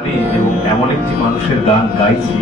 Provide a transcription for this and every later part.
গানে এবং এমন একটি মানুষের গান গাইছি,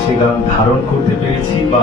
সে গান ধারণ করতে পেরেছি বা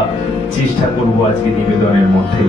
চেষ্টা করব আজকে নিবেদনের মধ্যে।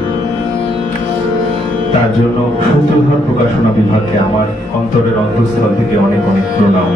তার জন্য সূত্রধর প্রকাশনা বিভাগকে আমার অন্তরের অন্তঃস্থল থেকে অনেক অনেক প্রণাম।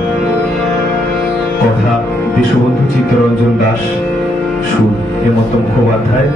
কথা দেশবন্ধু চিত্তরঞ্জন দাস, সুর হেমন্ত মুখোপাধ্যায়,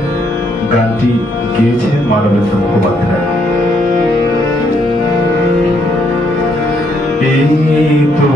গানটি গেয়েছেন মানবেন্দ্র মুখোপাধ্যায়। এই তো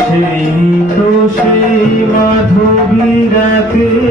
সেই তো সেই মাধবী রাতে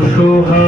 so hard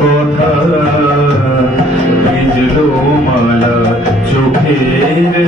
কথা ভিজলো মালা চোখের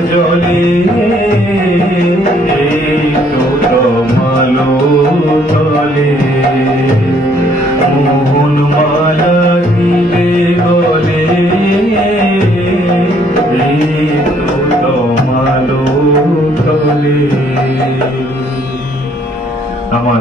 আমার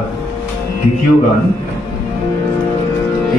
দ্বিতীয় গান,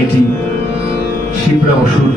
এটি শিবরা বসুর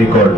রেকর্ড।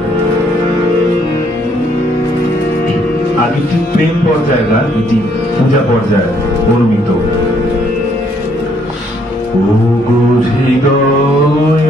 আগেটি প্রেম পর্যায়ের গান, এটি পূজা পর্যায়ে অনুমিত। ও গো হৃদয়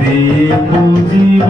দিয়ে পুজিব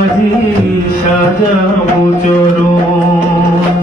আজি সাজাবো চরণ।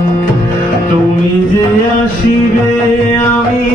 তুমি যে আসিবে আমি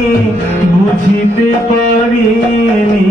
বুঝিতে পারিনি।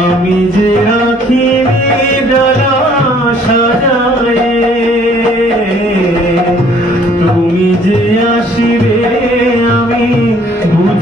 আমি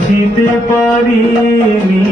বুঝিতে পারিনি।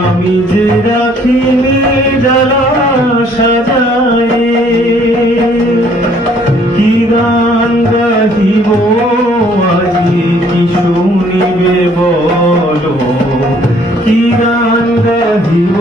আমি যে রাখিনি ডালা সাজায়, কি গান গাহিব আজি, কি শুনিবে বলো। কি গান গাহিব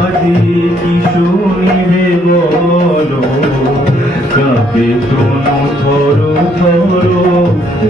আজি, কি শুনিবে বলো। কাপে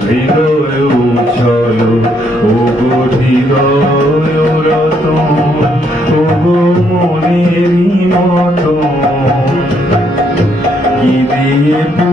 হৃদয় কি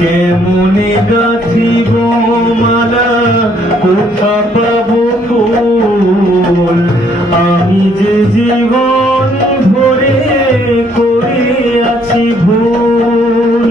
কেমনে গাথিব মালা? কোথা পাবো ফুল? আমি যে জীবন ভরে করে আছি ভুল।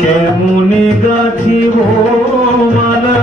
কেমনে গাথিব মালা?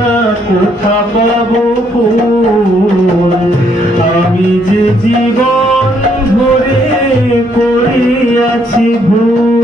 কোথা পাবো ফুল? আমি যে জীবন ভরে করে আছি ভুল।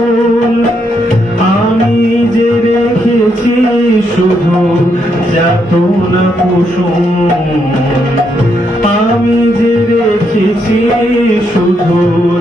যাতনা কুসুম আমি যে রেখেছি শুধু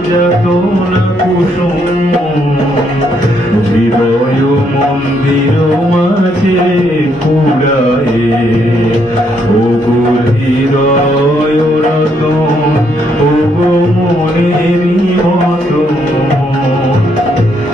যাতনা কুসুম হৃদয় মন্দির মাঝে কুড়ায়ে, ও গো হৃদয় রতন, ও গো মনেরই মতন।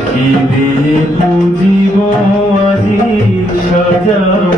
কি দিয়ে আজি সাজাবো